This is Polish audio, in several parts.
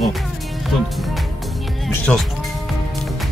No, o, stąd kurwa. Mistrzostwo.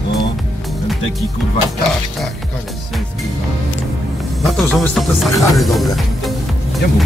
No, ten taki kurwa. Tak, tak, koniec. Na to, że są te Sahary dobre. Ja mówię.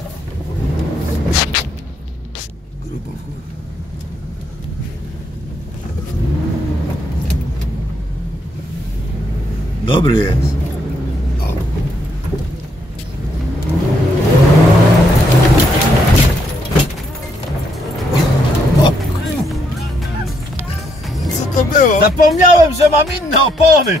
Mam inne opony!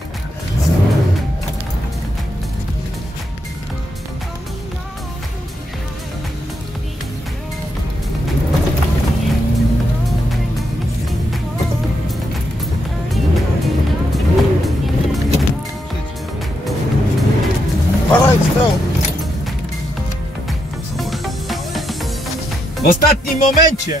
W ostatnim momencie!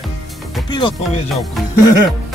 To pilot powiedział, kurwa.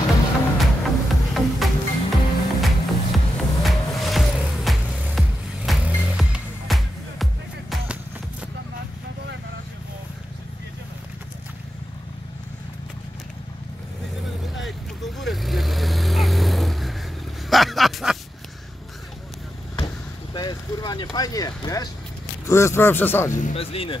trochę przesadzi. Bez liny.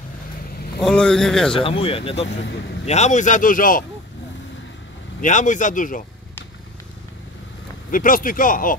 Oleju nie wierzę. Hamuję, niedobrze kurwa. Nie hamuj za dużo! Nie hamuj za dużo! Wyprostuj koła, o!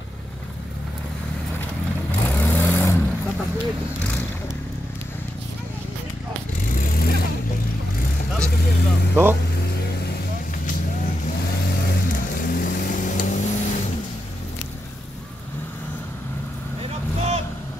To?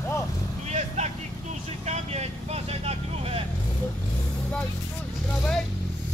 O! Tu jest taki duży kamień, uważaj na gruchę!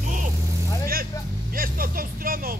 Tu! Wiesz, wiesz to tą stroną!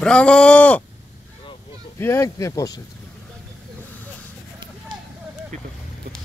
Brawo! Pięknie poszedł.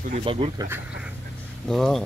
To nie bagurka. No.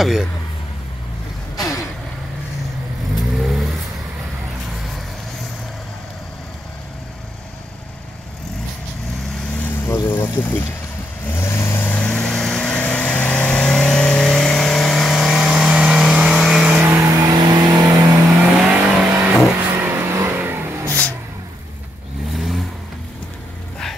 Prawie.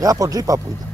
Ja po jeepa pójdę.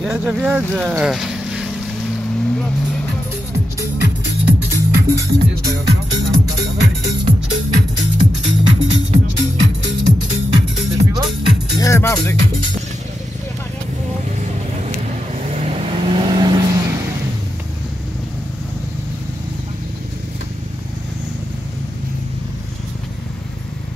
Jedzie, wiedzie. Nie, mam. dzięki.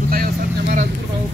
Tutaj ostatnio Mara zgrywał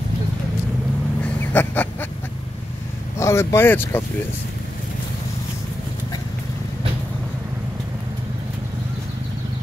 Ale bajeczka tu jest.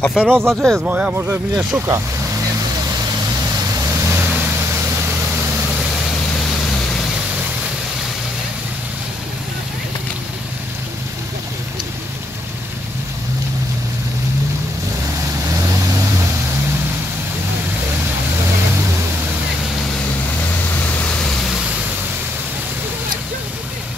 A Feroza gdzie jest moja? Może mnie szuka.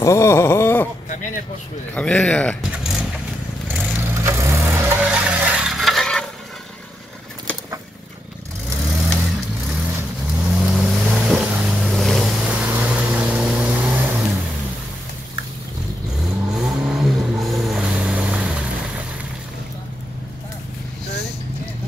O, o, o, Kamienie poszły. kamienie.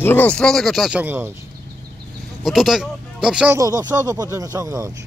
Z drugą stronę go trzeba ciągnąć. Bo tutaj do przodu, do przodu będziemy ciągnąć.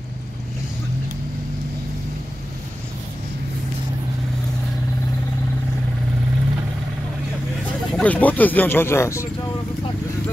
Mogłeś buty zdjąć chociaż.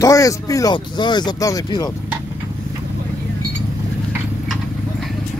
To jest pilot, to jest oddany pilot.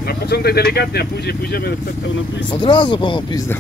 Na początek delikatnie, a później pójdziemy przed pełną pizdę. Od razu po pizdę.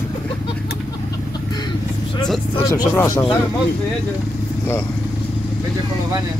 Co, znaczy, przepraszam. Cały most wyjedzie. No. Będzie polowanie.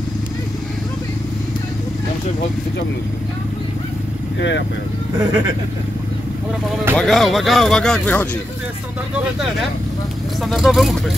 Ja muszę wyciągnąć. Nie, ja pojadę. Dobra panowie, Uwaga, uwaga, uwaga, jak wychodzi. to jest standardowy ten, nie? Standardowy uchwyt.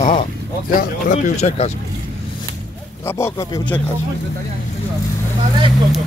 Aha, ja, lepiej uciekać. Na bok lepiej uciekać. Daleko to.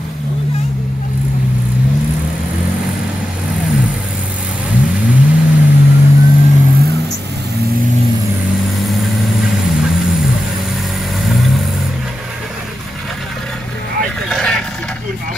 Aj, ten tekst, kurwa.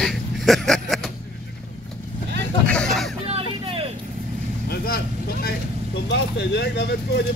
Ale za, to, ej, to mapę, nie? Jak nawet koło nie...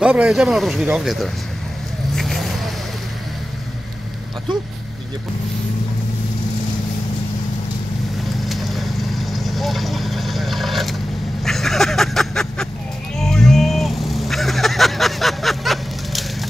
Dobra, jedziemy na tą żwirownię teraz. A tu? Nie po...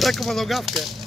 Taką ma nogawkę.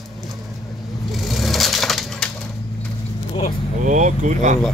O kurwa. Kurwa.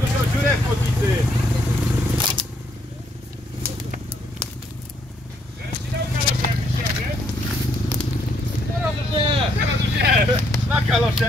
Dużo dziurę w podnicy. Teraz już nie. Teraz już nie. Na kalosze.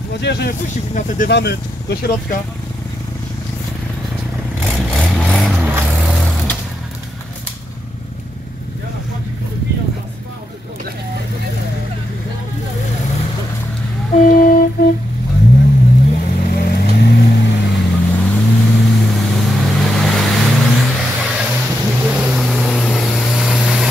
Mam nadzieję, że nie puścił na te dywany do środka.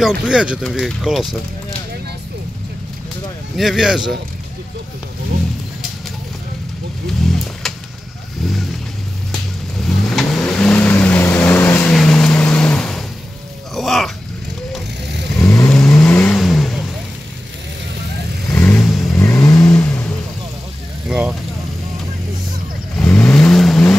Gdzie on tu jedzie, tym kolosem? Nie wierzę.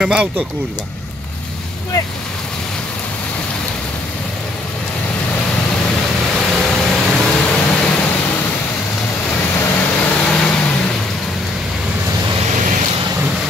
Mam auto, kurwa.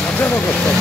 A drzewo go stoi.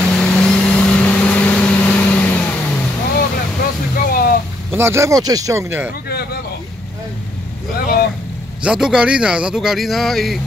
Dobra, prosty koło. No na drzewo cię ściągnie. Drugie w lewo. W lewo. Za długa lina, za długa lina i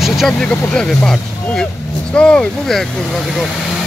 przeciągnie go po drzewie, patrz. Mówię, stój, mówię kurwa, że go.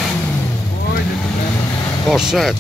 Poszedł.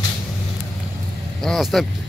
Na następny.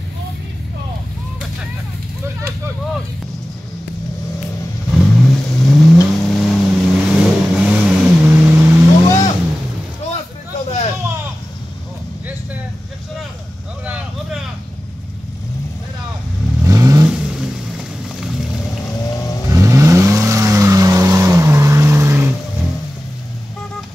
Koła skręcone! Jeszcze. Jeszcze raz. Dobra. Dobra. Teraz.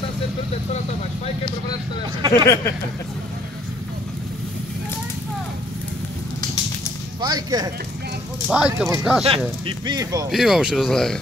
Teraz ten będę eksperymentować. Fajkę prowadź Fajkę! Bajkę, bo zgaśnie. I piwo! Piwo mu się rozleje.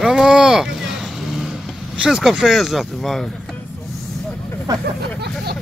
Brawo! Wszystko przejeżdża tym małym.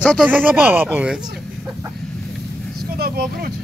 Co to za zabawa, powiedz? Szkoda było wrócić.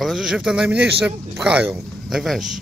Ale że się w te najmniejsze pchają, najwęższe.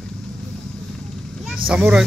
Samuraj.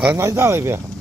Ale najdalej wjechał.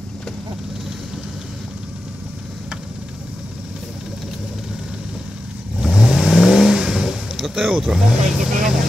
Tyłu trochę. zaklejony.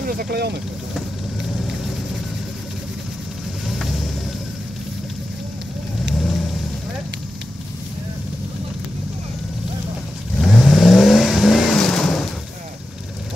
Dużo zaklejony.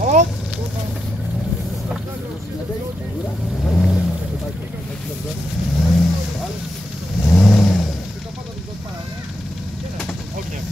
O! Ogniem.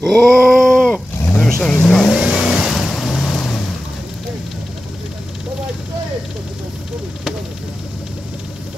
Uuu! No myślałem, że zgadza.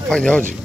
Fajnie chodzi.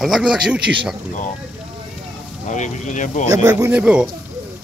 Ale nagle tak się ucisza, kurwa. No. Ale jakby go nie było. Jakby, nie? jakby nie było.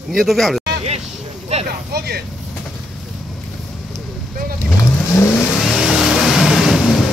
Nie do wiary.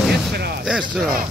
Jeszcze raz. Jeszcze raz.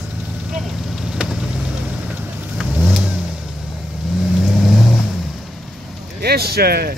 Jeszcze.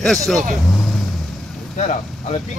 Teraz, ale pik...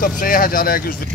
to przejechać, ale jak już... wy-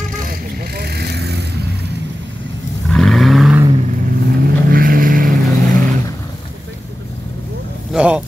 No.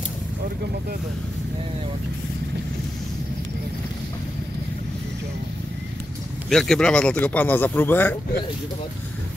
Orgo Modedo. Wielkie brawa dla tego pana za próbę.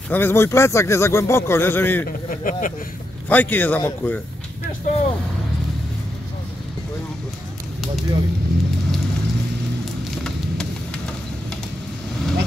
Tam jest mój plecak, nie za głęboko, nie? Że mi fajki nie zamokły. Wiesz to.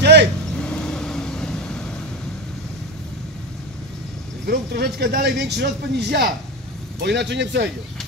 szybciej! Zrób troszeczkę dalej większy rozpęd niż ja, bo inaczej nie przejdziesz.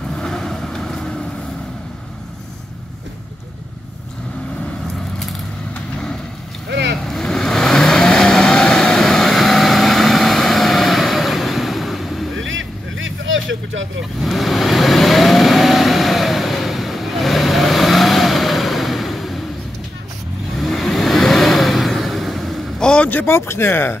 Cię popchnie!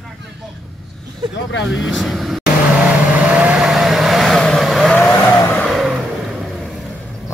Dobra, widzisz.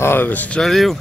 Ale wystrzelił.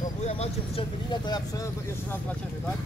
To wuja macie w Szczepininę, to ja przejadę jeszcze raz dla Ciebie, tak?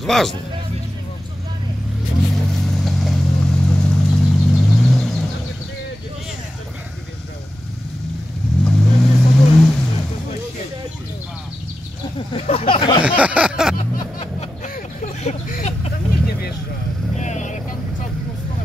Odważny.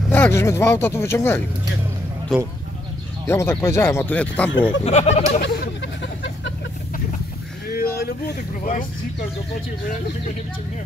Tak, żeśmy dwa auta tu wyciągnęli. Tu. Ja mu tak powiedziałem, a tu nie, to tam było. ile było tych go pociął, bo ja tego nie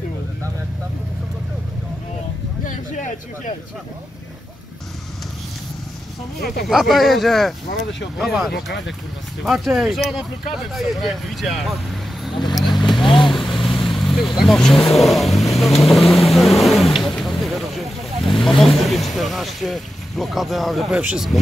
wyciągniemy. No. Nie, już jedź, już jedź. A jedzie! Narodę się odbywa. Zobacz. blokadę kurwa z tyłu. Maciej! Że ma blokadę w sobie, widziałem. Ma wszystko. Pomogę 14, blokadę, ADP, wszystko.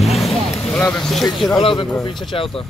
Wolałbym kupić, wolałbym kupić trzecie auto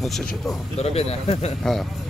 No trzecie to. do robienia. A.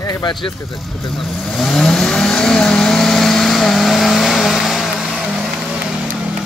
Nie, chyba ja 30 kupię znowu.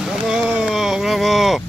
Brawo, brawo!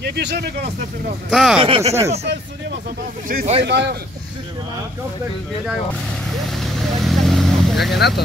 Nie bierzemy go następnym razem. Tak, bez Po sensu. sensu nie ma zabawy. Oj, mają. Jak nie na to?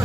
A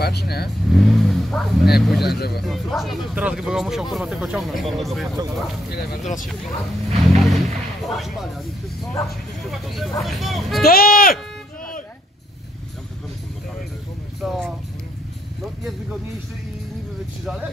patrz, nie? Nie, pójdzie na drzewo. Teraz by go musiał kurwa tylko ciągnąć. Ile ma? Teraz się... To no, jest wygodniejszy i niby wykrzyżale.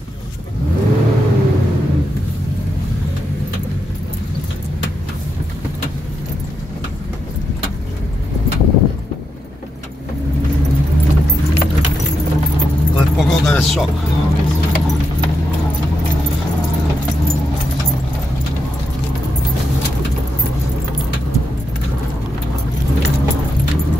Ale pogoda jest szok.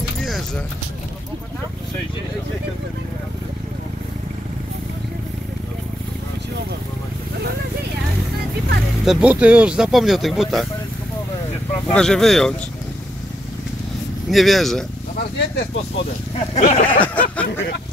Nie wierzę. Te buty już zapomnij o tych butach. Mogę je wyjąć. Nie wierzę. Zamarznięte jest pod spodem.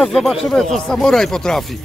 Teraz zobaczymy, co samuraj potrafi.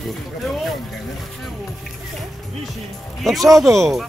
Do przodu!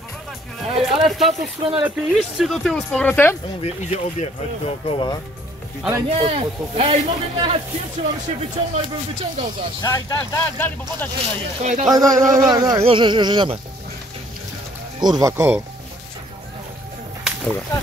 Ej, ale w tamtą stronę lepiej iść czy do tyłu z powrotem? Mówię, idzie objechać dookoła. Ale nie! Ej, mogę jechać pierwszy, on się wyciągnął i bym wyciągał zaś. Daj, daj, daj, daj, bo woda się naje. Daj, daj, daj, daj, daj. Już, już, już jedziemy. Kurwa, koło. Dobra. Dobra?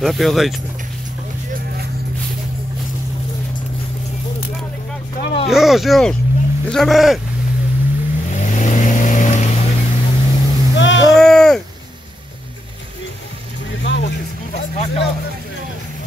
Lepiej odejdźmy. Już, już! Jedziemy! Ej! Wyjebało się, skurwa, skaka.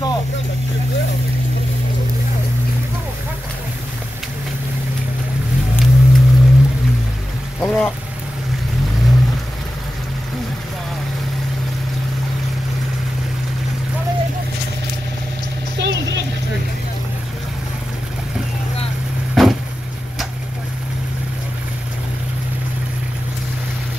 Co? Dobra. Dobra!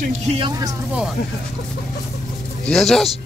Skrzynki i ja mogę spróbować. jedziesz?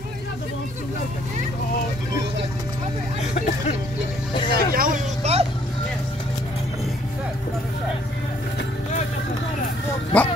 Ma,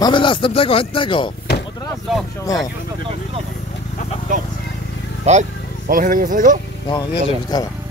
mamy następnego chętnego. Od razu. No, Tak? Mamy chętnego następnego? no jedziemy teraz.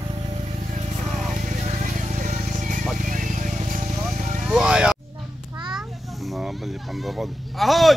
No, będzie pan do wody. Ahoj!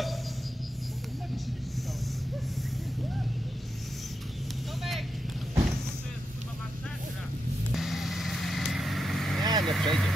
Nie, nie przejdzie.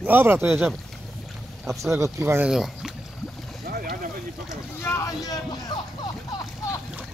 Dobra, to jedziemy. Absolutnego odpiwania nie ma.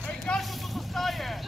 Ej, Kasiu, tu zostaje!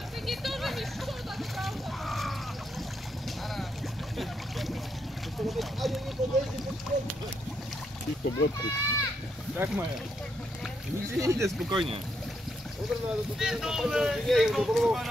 Nic nie idę, spokojnie.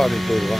opokołami, kurwa?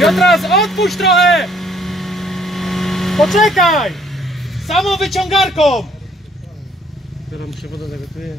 Piotras, odpuść trochę! Poczekaj! Samą wyciągarką! Teraz mu się woda zagotuje.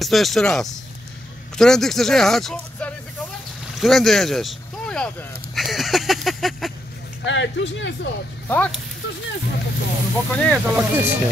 Jest to jeszcze raz. Którędy chcesz jechać? Zaryzykować? Którędy jedziesz? To jadę. Ej, tu już nie jest zobacz. Tak? To już nie jest na poko. Boko nie jest, ale... Faktycznie.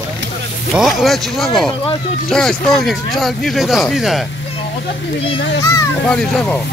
O, leci w lewo. No, Czekaj, pojawi, trzeba niżej No dać tak. linę. No, odepnij mi linę, ja się Powali drzewo.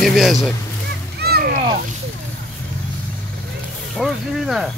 Nie wierzę. Połóż mi linę.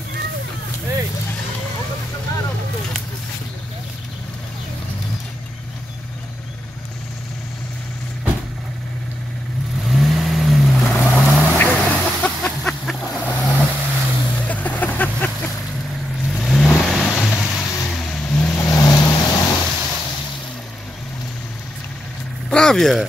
Prawie.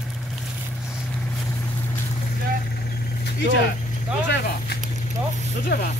Idzie. Do drzewa. Do drzewa.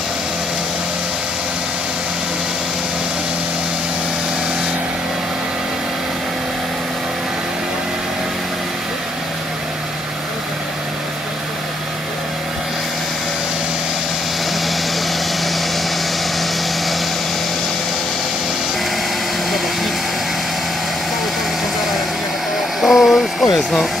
To już koniec, no.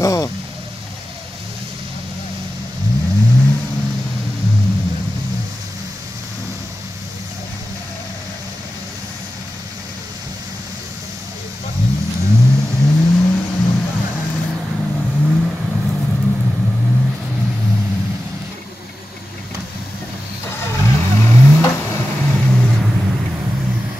No.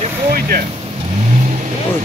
Nie pójdzie. Chodź.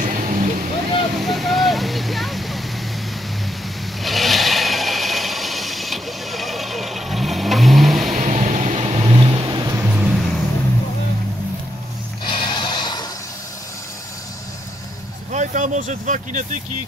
Słuchaj, tam może dwa kinetyki.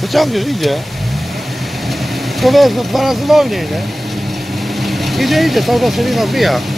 Wyciągniesz, idzie. Tylko wiesz, no dwa razy wolniej, nie? Idzie, idzie, cały czas się lina zbija.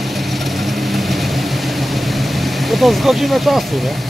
To z godzinę czasu, nie?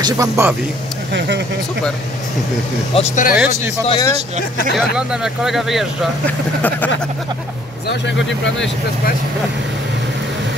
Jak się pan bawi? Super. Od 4 godzin stoję i oglądam jak kolega wyjeżdża. Za 8 godzin planuję się przespać.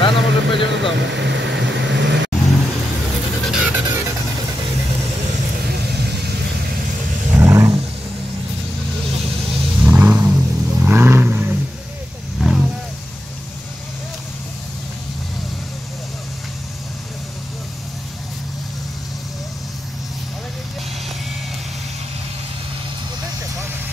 Rano może pojedziemy do domu.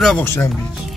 Ale już ci brawo chciałem bić.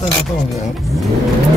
To ten za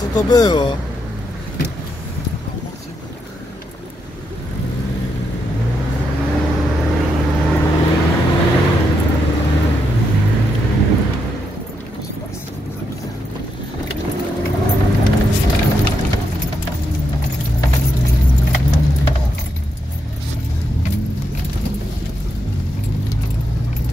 co to było?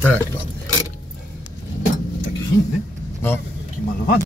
Tak, ładnie. Taki inny, No. taki malowany.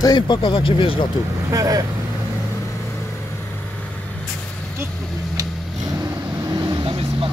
Ty im pokaż jak się wjeżdża tu. Tam jest chyba...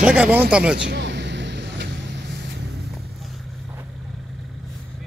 Czekaj, bo on tam leci.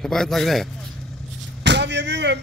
Chyba jednak nie. Prawie byłem.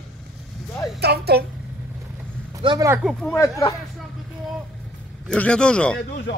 Tamtą. Dobra, ku pół metra. Już niedużo. Nie dużo.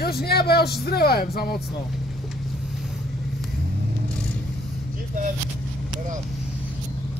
Już nie, bo ja już zryłem za mocno.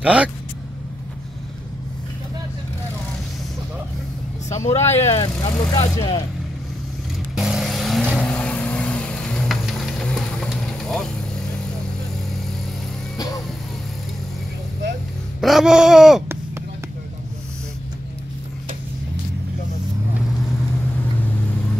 Tak? Samurajem na blokadzie. Brawo!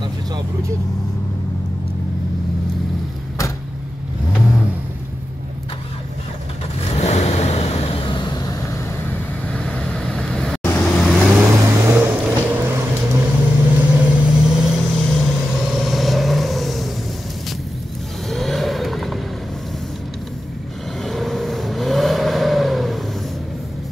Tam się trzeba obrócić?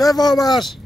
Drzewo! Drzewo masz!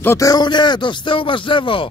Do tyłu nie, do z tyłu masz drzewo.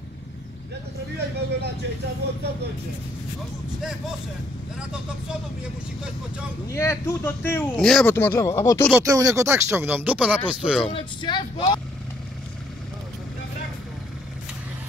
Ja to zrobiłeś w ogóle na ciebie, trzeba było ciągnąć się. No, źle poszedł. Teraz to do przodu mnie musi ktoś pociągnąć. Nie, tu do tyłu! Nie, bo tu ma drzewo. Albo tu do tyłu niego tak ściągną, dupę naprostują.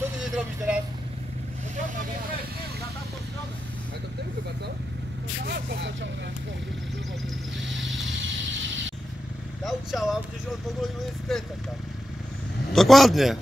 Co ty nie zrobisz teraz? Ale to w tył chyba, co? Dał ciała, przecież on w ogóle skręcać tam. Dokładnie.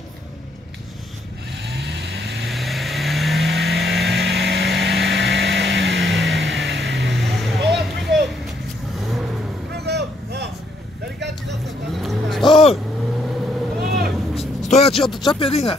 Stój! Stój, ja ci odczepię linę.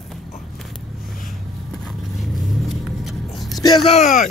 Spierdalaj!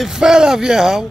Ty fela wjechał.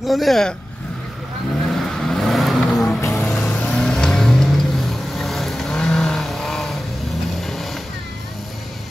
No nie.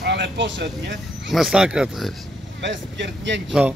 Ale poszedł, nie? Masakra to jest. Bez pierdnięcia. No.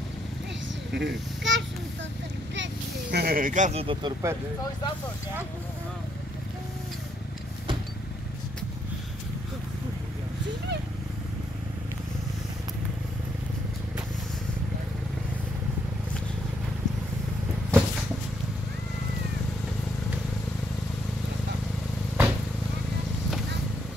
Gazu do torpedy. Brawo fela! Wystraszył się drzewa i zwolnił.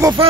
Mógłby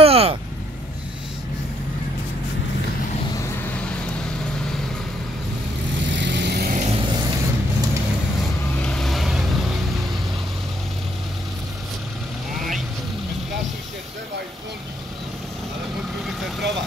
wycentrować.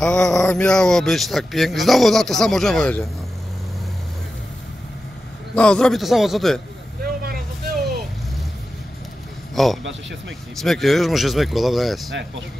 A miało być tak pięknie. Znowu na to samo drzewo jedzie. No, zrobi to samo co ty. O, Chyba, że się smyknie. smyknie, już mu się smykło, dobra jest. Nie, poszło.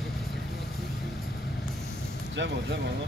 Drzewo, drzewo, no.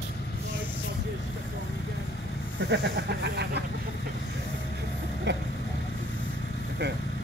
A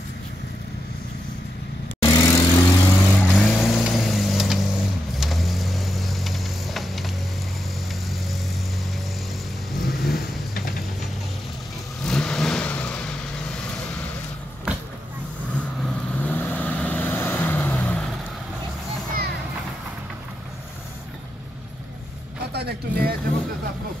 ten jak tu nie jedzie, bo to jest na wprost.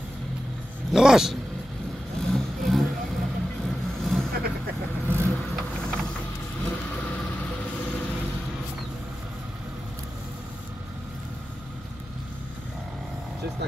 No właśnie.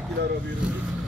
kilo robi różnicę.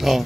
No.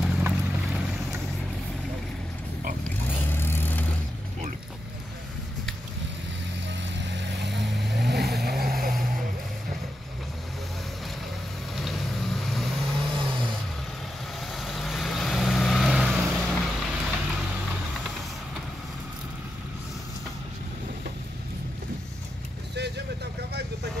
Jeszcze jedziemy tam kawałek do tego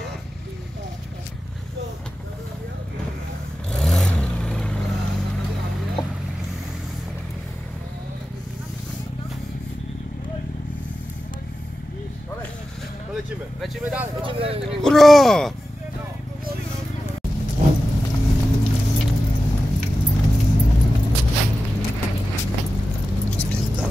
To lecimy. Dalej. Lecimy dalej. Ura!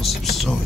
Osyp strzały.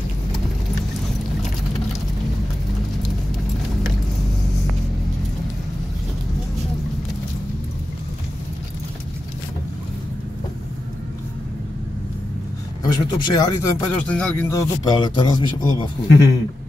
Jakbyśmy tu przyjechali, to bym powiedział, że ten Jalgin do dupy, ale teraz mi się podoba w chuj.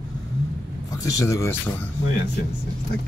Faktycznie tego jest trochę. No jest, jest, jest. Tak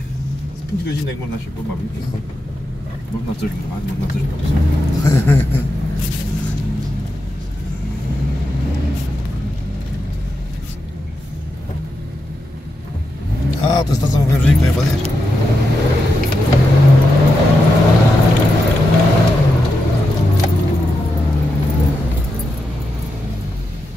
z 5 godzinek można się pobawić. Można coś dmuchać, można coś popsuć. A, to jest to, co mówiłem, że nikt tu nie podjedzie.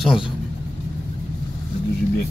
Co on zrobił? Za duży bieg.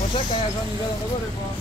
Poczekaj, aż oni wjadą do góry, bo...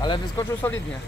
Ale wyskoczył solidnie.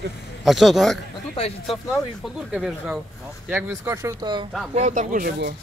A co, tak? No tutaj się cofnął i pod górkę wjeżdżał. Jak wyskoczył, to pół auta w górze było.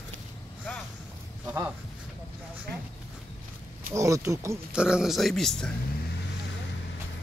O, ale tu tereny zajebiste.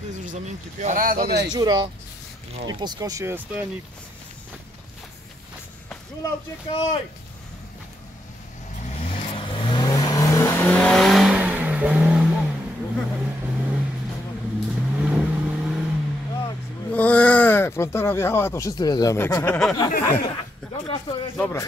To jest już za miękki A, piach, tam dodejdź. jest dziura i po skosie jest ten i... Dziula, uciekaj! Frontera wjechała, to wszyscy jedziemy. Dobra, to jest... Dobra.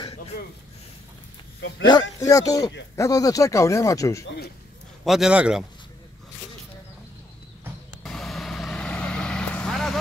Ja, ja tu, ja tu będę czekał, nie Maciuś? Ładnie nagram.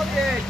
Odjedź.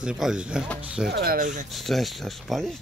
Ty nie palisz, nie? Ale, Szczęście. ale już nie. Szczęście. Palisz?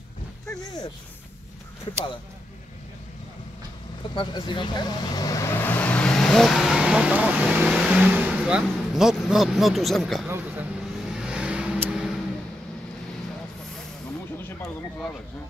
Tak wiesz. Przypalę. Ty masz S9? No, no, no, Słucham? no, no, no tu ósemka. No, to ten. No muszę, to się bardzo mocno zadać, nie?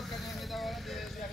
Dorotka nie, nie dała rady, jak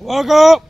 Uwaga!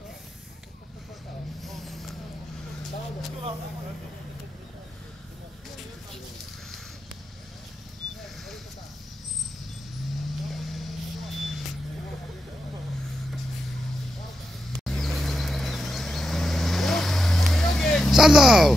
Sandał!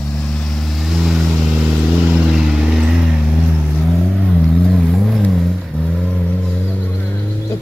To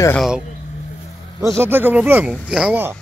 wjechał. Bez żadnego problemu. Wjechała.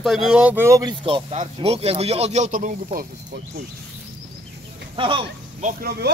Tutaj było, było blisko. Mógł, jakby nie odjął, to by mógł po- pójść. Mokro było?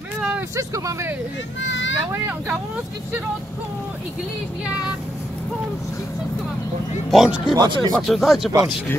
My mamy wszystko, mamy y, gałę- gałązki w środku, igliwia, pączki, wszystko mamy. Pączki macie, macie, dajcie pączki.